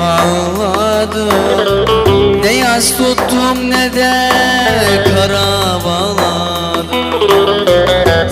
ağladım Ne yaz tuttum ne de kara bağladım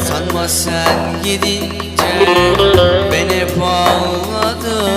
Sanma sen gidince ben hep ağladım.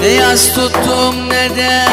Ne yaz tuttum ne de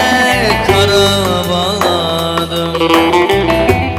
kara bağladım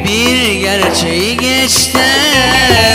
Bir gerçeği geç de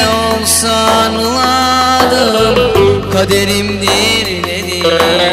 olsa anladım Kaderimdir dedim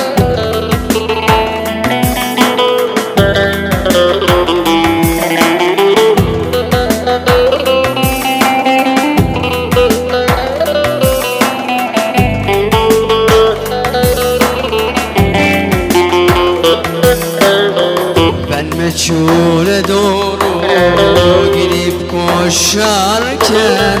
koşarken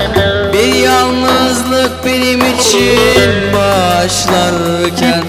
Bir yalnızlık benim için başlarken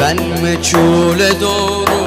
Ben meçhule doğru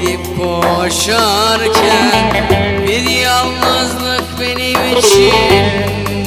gidip koşarken Bir yalnızlık benim için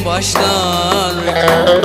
başlarken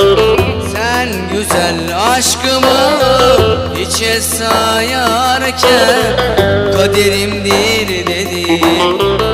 sen güzel aşkımı hiçe sayarken Kaderimdir dedim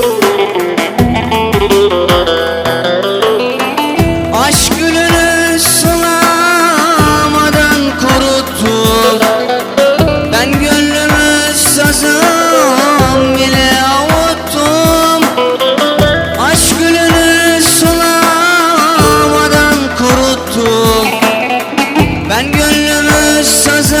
Ben gönlümü sazım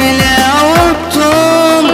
bile avuttum.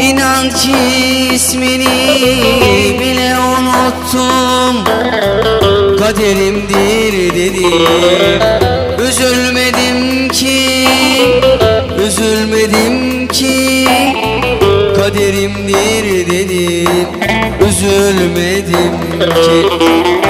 İnan ki ismini bile unuttum. Kaderimdir dedim Üzülmedim ki Üzülmedim ki. Kaderimdir dedim Üzülmedim ki